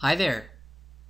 Hi there,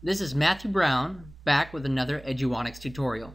this is Matthew Brown back with another Eduonix tutorial.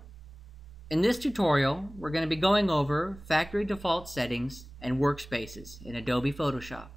In this tutorial, we're going to be going over factory default settings and workspaces in Adobe Photoshop.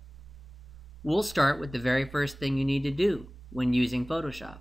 We'll start with the very first thing you need to do when using Photoshop.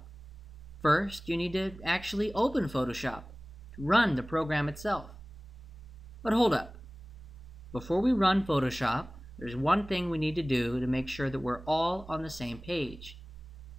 First, you need to actually open Photoshop to run the program itself. But hold up. Before we run Photoshop, there's one thing we need to do to make sure that we're all on the same page.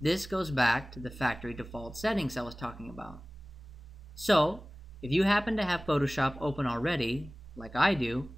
This goes back to the factory default settings I was talking about. So, if you happen to have Photoshop open already, like I do,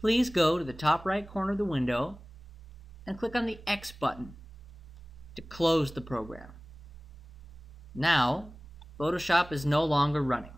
please go to the top right corner of the window and click on the X button to close the program. Now, Photoshop is no longer running.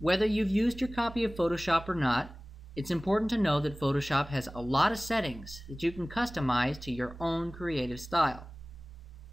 Whether you've used your copy of Photoshop or not, it's important to know that Photoshop has a lot of settings that you can customize to your own creative style.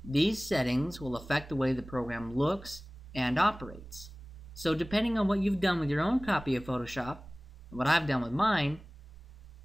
These settings will affect the way the program looks and operates. So depending on what you've done with your own copy of Photoshop, and what I've done with mine,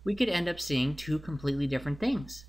we could end up seeing two completely different things.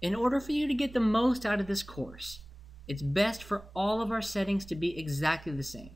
In order for you to get the most out of this course, it's best for all of our settings to be exactly the same.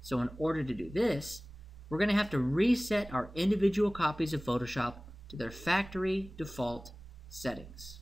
So in order to do this, we're going to have to reset our individual copies of Photoshop to their factory default settings.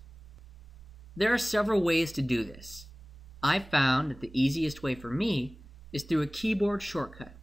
There are several ways to do this. I've found that the easiest way for me is through a keyboard shortcut.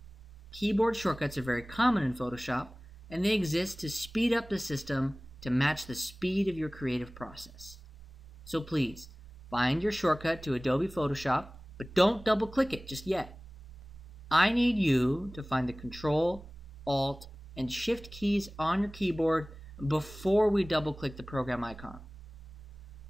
Keyboard shortcuts are very common in Photoshop, and they exist to speed up the system to match the speed of your creative process. So please, find your shortcut to Adobe Photoshop, but don't double click it just yet. I need you to find the Control, Alt, and Shift keys on your keyboard before we double click the program icon.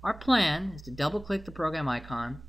Our plan is to double click the program icon,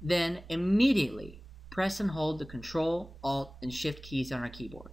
then immediately press and hold the Control, Alt, and Shift keys on our keyboard.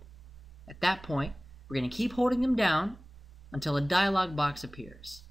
At that point, we're going to keep holding them down until a dialog box appears.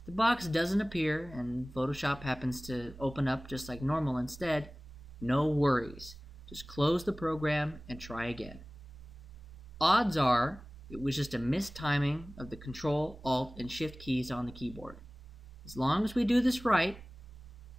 If the box doesn't appear and Photoshop happens to open up just like normal instead, no worries. Just close the program and try again. Odds are it was just a mistiming of the Control, Alt, and Shift keys on the keyboard. As long as we do this right,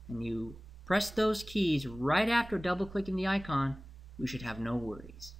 and you press those keys right after double clicking the icon, we should have no worries.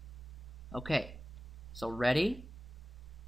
Okay, so ready?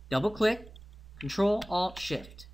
Double click, Control Alt Shift.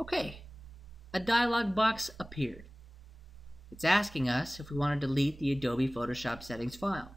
Okay, a dialog box appeared. It's asking us if we want to delete the Adobe Photoshop settings file.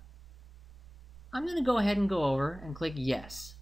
I'm going to go ahead and go over and click Yes,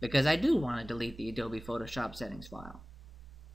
because I do want to delete the Adobe Photoshop settings file.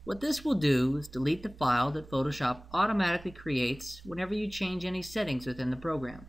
What this will do is delete the file that Photoshop automatically creates whenever you change any settings within the program.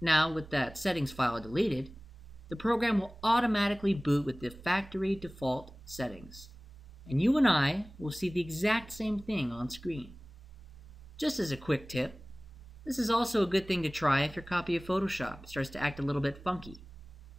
Now, with that settings file deleted, the program will automatically boot with the factory default settings. And you and I will see the exact same thing on screen. Just as a quick tip, this is also a good thing to try if your copy of Photoshop starts to act a little bit funky.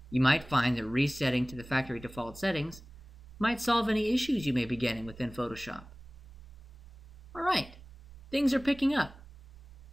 You might find that resetting to the factory default settings might solve any issues you may be getting within Photoshop. Alright, things are picking up.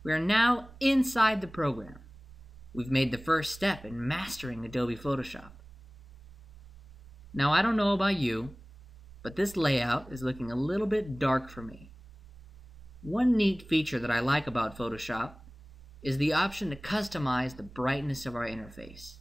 We are now inside the program. We've made the first step in mastering Adobe Photoshop. Now I don't know about you, but this layout is looking a little bit dark for me. One neat feature that I like about Photoshop is the option to customize the brightness of our interface.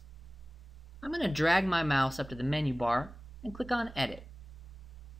I'm going to drag my mouse up to the menu bar and click on Edit.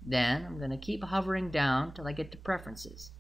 Then I'm going to keep hovering down till I get to Preferences.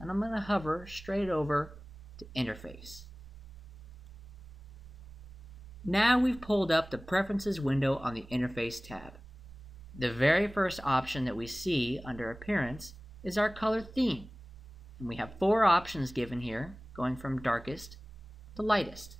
And I'm going to hover straight over to Interface. Now we've pulled up the Preferences window on the Interface tab. The very first option that we see under Appearance is our color theme. And we have four options given here, going from darkest to lightest.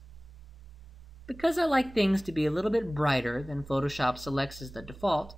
Because I like things to be a little bit brighter than Photoshop selects as the default,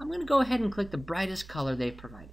I'm going to go ahead and click the brightest color they've provided.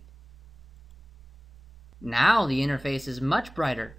Now the interface is much brighter,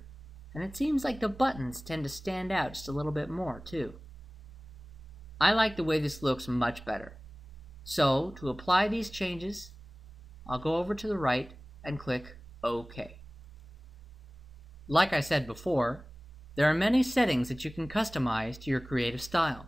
and it seems like the buttons tend to stand out just a little bit more too. I like the way this looks much better. So to apply these changes, I'll go over to the right and click OK. Like I said before, there are many settings that you can customize to your creative style.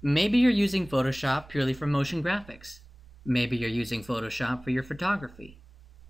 Maybe you're using Photoshop purely for motion graphics. Maybe you're using Photoshop for your photography.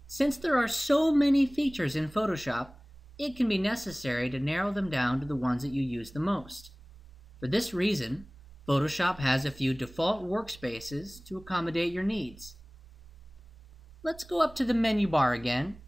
Since there are so many features in Photoshop, it can be necessary to narrow them down to the ones that you use the most. For this reason, Photoshop has a few default workspaces to accommodate your needs. Let's go up to the menu bar again,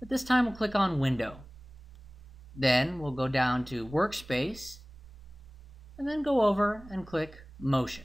but this time we'll click on Window. Then we'll go down to Workspace, and then go over and click Motion.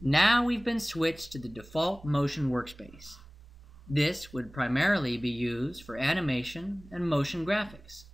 Now we've been switched to the default motion workspace. This would primarily be used for animation and motion graphics.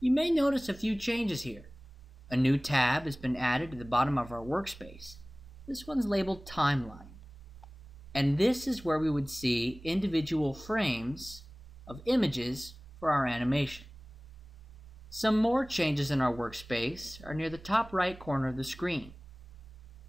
You may notice a few changes here. A new tab has been added to the bottom of our workspace. This one's labeled Timeline. And this is where we would see individual frames of images for our animation. Some more changes in our workspace are near the top right corner of the screen.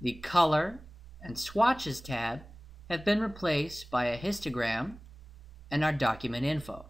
The Color and Swatches tab have been replaced by a histogram and our document info.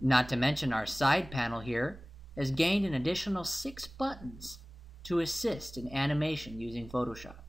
Not to mention our side panel here has gained an additional six buttons to assist in animation using Photoshop.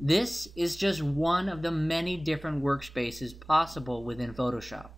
This is just one of the many different workspaces possible within Photoshop,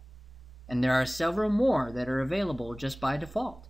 and there are several more that are available just by default.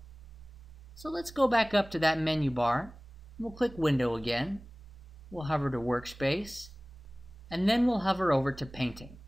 So let's go back up to that menu bar, we'll click Window again, we'll hover to Workspace, and then we'll hover over to Painting.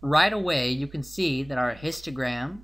Right away you can see that our histogram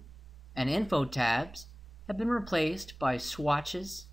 and info tabs have been replaced by swatches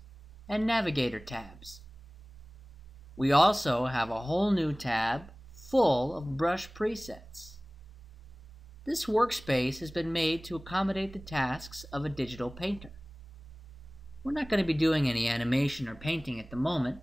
and navigator tabs. We also have a whole new tab full of brush presets. This workspace has been made to accommodate the tasks of a digital painter. We're not going to be doing any animation or painting at the moment,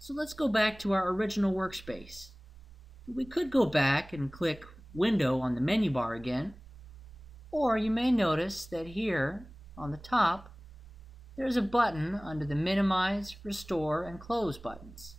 so let's go back to our original workspace. We could go back and click Window on the menu bar again, or you may notice that here on the top there's a button under the Minimize, Restore, and Close buttons.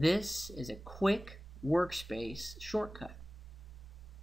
This is a quick workspace shortcut.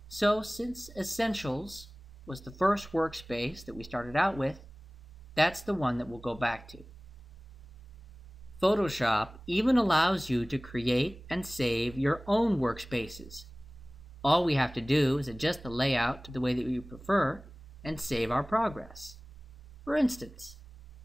So since Essentials was the first workspace that we started out with, that's the one that we'll go back to. Photoshop even allows you to create and save your own workspaces. All we have to do is adjust the layout to the way that we prefer and save our progress. For instance,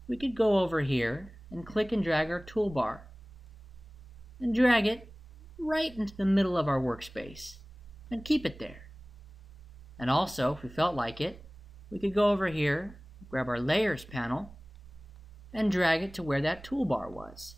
we could go over here and click and drag our toolbar and drag it right into the middle of our workspace and keep it there. And also, if we felt like it, we could go over here, grab our Layers panel, and drag it to where that toolbar was.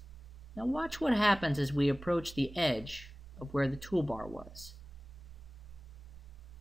Now watch what happens as we approach the edge of where the toolbar was.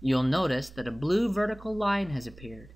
You'll notice that a blue vertical line has appeared.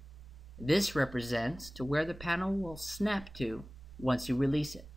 This represents to where the panel will snap to once you release it.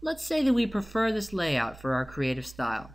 Let's say that we prefer this layout for our creative style.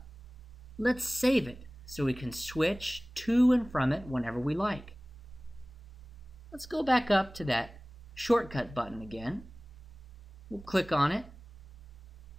Let's save it so we can switch to and from it whenever we like. Let's go back up to that shortcut button again. We'll click on it,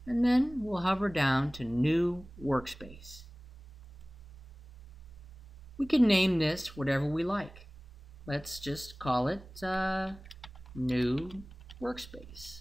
and then we'll hover down to New Workspace. We can name this whatever we like. Let's just call it uh, New Workspace.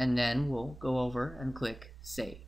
And then we'll go over and click Save.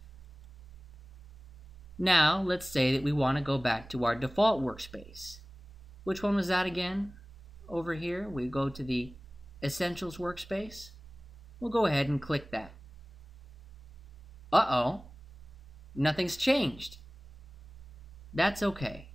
Now, let's say that we want to go back to our default workspace. Which one was that again? Over here, we go to the Essentials workspace. We'll go ahead and click that. Uh-oh, nothing's changed. That's okay.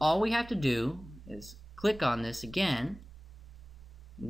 All we have to do is click on this again,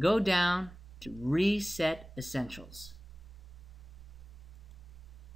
go down to Reset Essentials.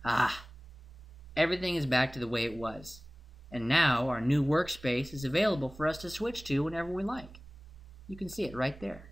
Ah, everything is back to the way it was. And now our new workspace is available for us to switch to whenever we like. You can see it right there.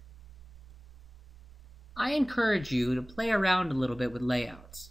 I encourage you to play around a little bit with layouts.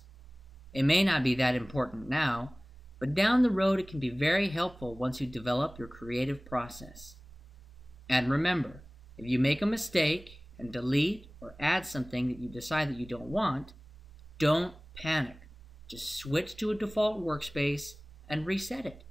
It may not be that important now, but down the road it can be very helpful once you develop your creative process. And remember, if you make a mistake and delete or add something that you decide that you don't want, don't panic. Just switch to a default workspace and reset it.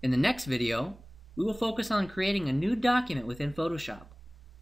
In the next video, we will focus on creating a new document within Photoshop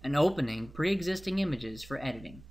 and opening pre-existing images for editing.